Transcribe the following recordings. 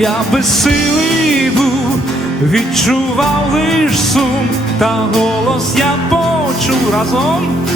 я безсилий був, відчував лиш сум, та голос я почув разом.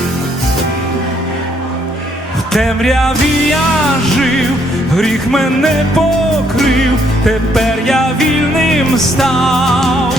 В темряві я жив, гріх мене покрив, тепер я вільним став.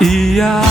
І я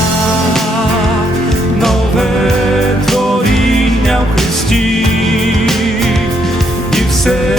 нове творіння в Христі, і все.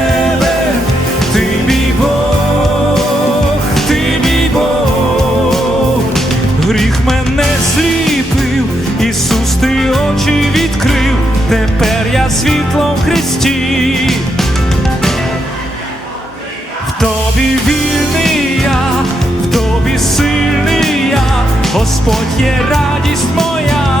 є радість моя.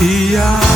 І я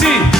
see.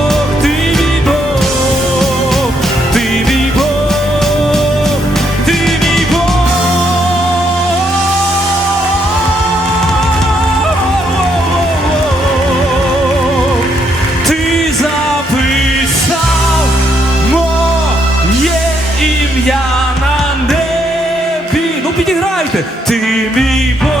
me.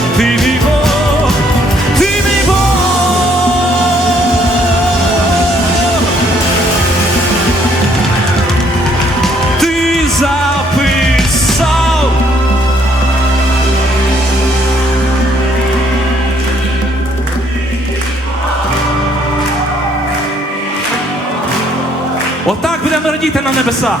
небесах.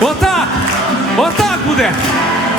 Отак! Отак буде!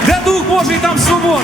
Де дух Божий там свобода!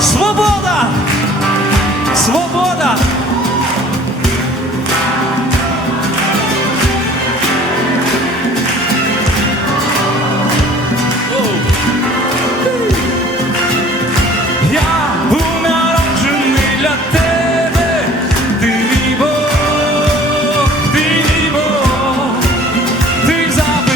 Свобода!